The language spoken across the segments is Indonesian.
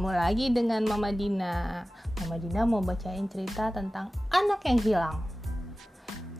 ketemu lagi dengan Mama Dina. Mama Dina mau bacain cerita tentang anak yang hilang.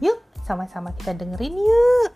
Yuk, sama-sama kita dengerin yuk.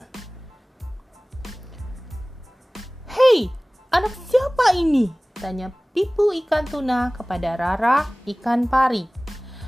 Hei, anak siapa ini? Tanya Pipu ikan tuna kepada Rara ikan pari.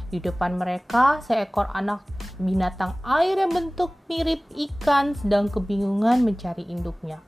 Di depan mereka, seekor anak binatang air yang bentuk mirip ikan sedang kebingungan mencari induknya.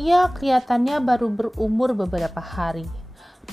Ia kelihatannya baru berumur beberapa hari.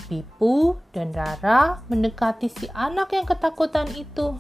Pipu dan Rara mendekati si anak yang ketakutan itu.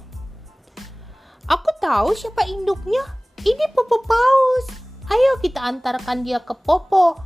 Aku tahu siapa induknya. Ini Popo Paus. Ayo kita antarkan dia ke Popo.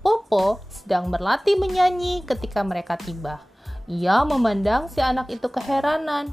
Popo sedang berlatih menyanyi ketika mereka tiba. Ia memandang si anak itu keheranan.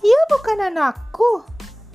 Ia bukan anakku.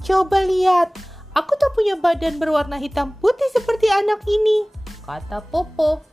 Coba lihat, aku tak punya badan berwarna hitam putih seperti anak ini, kata Popo.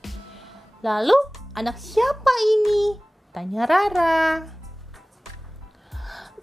Lalu, anak siapa ini? Tanya Rara.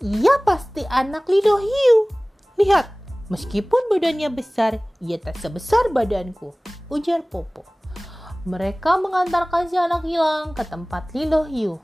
Ia pasti anak Lido Hiu. Lihat, meskipun badannya besar, ia tak sebesar badanku, ujar Popo. Mereka mengantarkan si anak hilang ke tempat Lilo Hiu.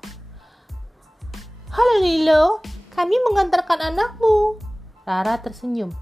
Halo Lilo, kami mengantarkan anakmu. Rara tersenyum.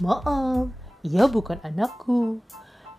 Maaf, ia bukan anakku.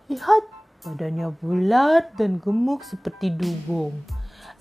Lihat, Badannya bulat dan gemuk seperti dugong.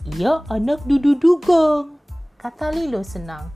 Ia anak Dudu Dugong, kata Lilo senang.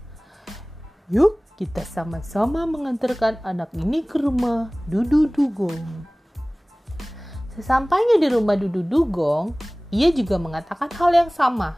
Yuk kita sama-sama mengantarkan anak ini ke rumah Dudu Dugong. Sesampainya di rumah Dudu Dugong, ia juga mengatakan hal yang sama.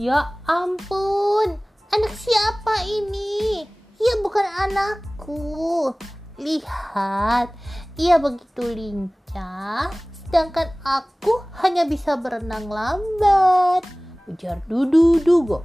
Ya ampun, anak siapa ini? Ia bukan anakku. Lihat, ia begitu lincah, sedangkan aku hanya bisa berenang lambat. Ujar Dudu Dugo.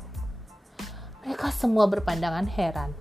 Mereka semua berpandangan heran.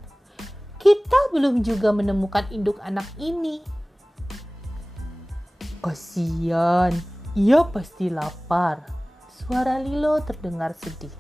Kita belum juga menemukan induk anak ini. Kasian, ia pasti lapar. Suara Lilo terdengar sedih.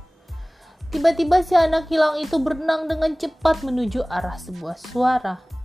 Tiba-tiba si anak hilang itu berenang dengan cepat menuju arah sebuah suara.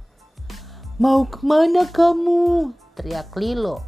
Mau ke mana kamu? Teriak Lilo.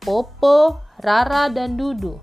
Popo, Rara, dan Dudu.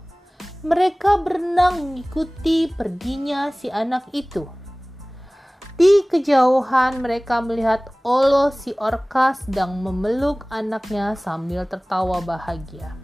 Mereka berenang mengikuti perginya si anak itu. Di kejauhan mereka melihat Olo si orka sedang memeluk anaknya sambil tertawa bahagia.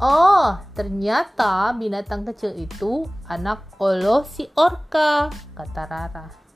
Oh, ternyata binatang kecil itu anak Olo si orka, kata Rara.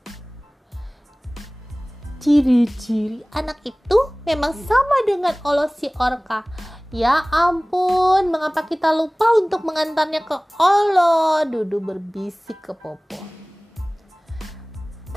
Ciri-ciri anak itu memang sama dengan Olosi Orka. Ya ampun, mengapa kita lupa untuk mengantarnya ke Olo? Dudu berbisik ke Popo.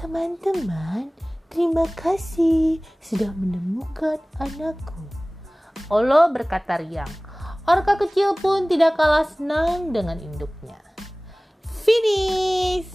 Teman-teman, terima kasih sudah menemukan anakku. Olo berkata riang. Orka kecil pun tidak kalah senang dengan induknya. Finish!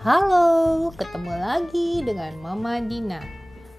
Halo, ketemu lagi dengan Mama Dina.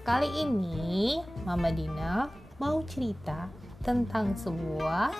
Kali ini Mama Dina mau cerita tentang sebuah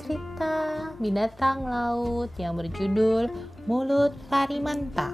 cerita binatang laut yang berjudul Mulut Parimanta.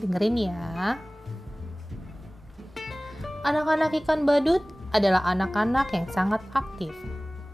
Dengerin ya. Anak-anak ikan badut adalah anak-anak yang sangat aktif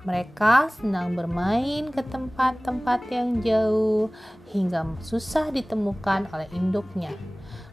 mereka senang bermain ke tempat-tempat yang jauh hingga susah ditemukan oleh induknya.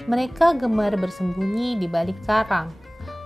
Mereka gemar bersembunyi di balik karang.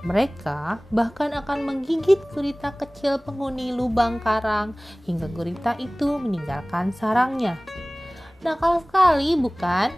Mereka bahkan akan menggigit gurita kecil penghuni lubang karang hingga gurita itu meninggalkan sarangnya. Nakal sekali, bukan?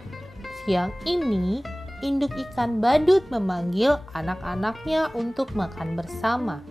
Siang ini, induk ikan badut memanggil anak-anaknya untuk makan bersama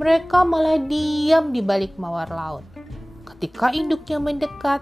mereka malah diam di balik mawar laut. Ketika induknya mendekat,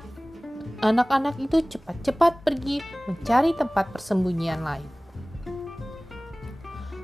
anak-anak itu cepat-cepat pergi mencari tempat persembunyian lain.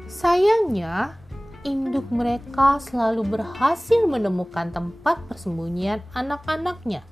Sayangnya, induk mereka selalu berhasil menemukan tempat persembunyian anak-anaknya.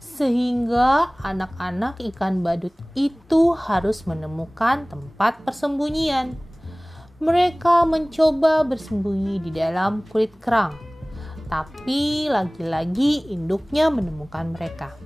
Sehingga anak-anak ikan badut itu harus menemukan tempat persembunyian. Mereka mencoba bersembunyi di dalam kulit kerang, Tapi lagi-lagi induknya menemukan mereka.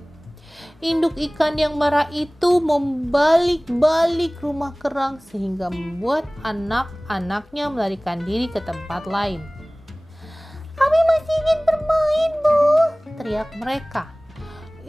Induk ikan yang marah itu membalik-balik rumah kerang sehingga membuat anak-anaknya melarikan diri ke tempat lain. Kami masih ingin bermain, Bu, teriak mereka.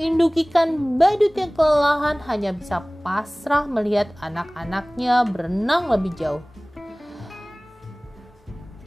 Induk ikan badut yang kelelahan hanya bisa pasrah melihat anak-anaknya berenang lebih jauh.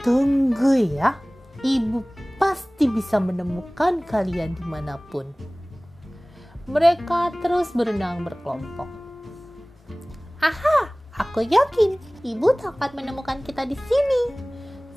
Tunggu ya, ibu pasti bisa menemukan kalian di mana pun. Mereka terus berenang berkelompok. Aha, aku yakin ibu dapat menemukan kita di sini.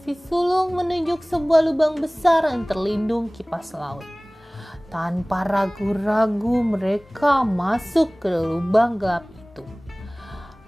Si sulung menunjuk sebuah lubang besar yang terlindung kipas laut. Tanpa ragu-ragu mereka masuk ke lubang gelap.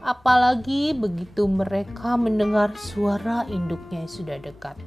Apalagi begitu mereka mendengar suara induknya yang sudah dekat.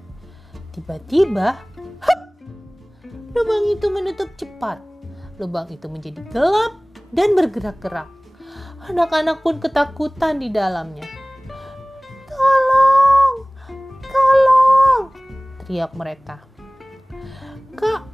Tiba-tiba, lubang itu menutup cepat lubang itu menjadi gelap dan bergerak-gerak. Anak-anak pun ketakutan di dalamnya. Tolong, tolong, teriak mereka. Kak,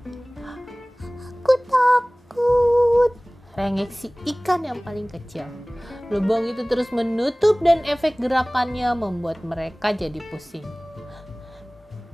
Rengek si ikan yang paling kecil. Lubang itu terus menutup dan efek gerakannya membuat mereka jadi pusing.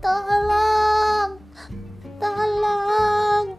Tolong, tolong,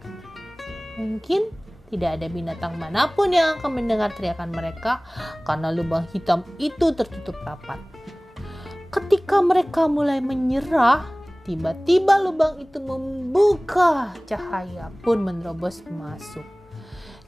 Mungkin tidak ada binatang mana pun yang akan mendengar teriakan mereka karena lubang hitam itu tertutup rapat. Ketika mereka mulai menyerah, tiba-tiba lubang itu membuka, cahaya pun menerobos masuk.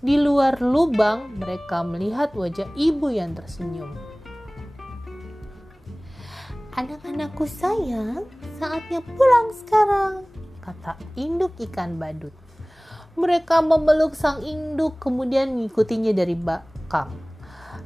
Di luar lubang, mereka melihat wajah ibu yang tersenyum. Anak-anakku sayang, saatnya pulang sekarang, kata induk ikan badut. Mereka memeluk sang induk kemudian mengikutinya dari belakang.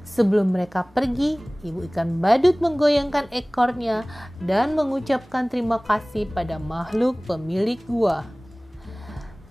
Sebelum mereka pergi, ibu ikan badut menggoyangkan ekornya dan mengucapkan terima kasih pada makhluk pemilik gua.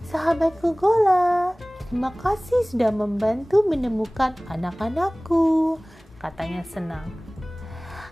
Sahabatku Gola, terima kasih sudah membantu menemukan anak-anakku, katanya senang.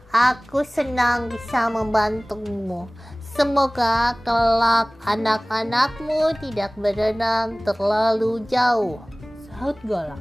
Aku senang bisa membantumu. Semoga kelak anak-anakmu tidak berenang terlalu jauh. Sahut Gola.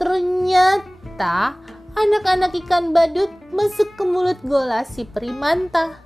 Ternyata anak-anak ikan badut masuk ke mulut Gola si Primanta.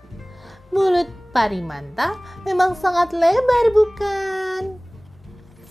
Mulut Parimanta memang sangat lebar bukan?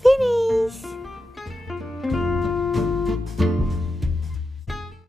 finish.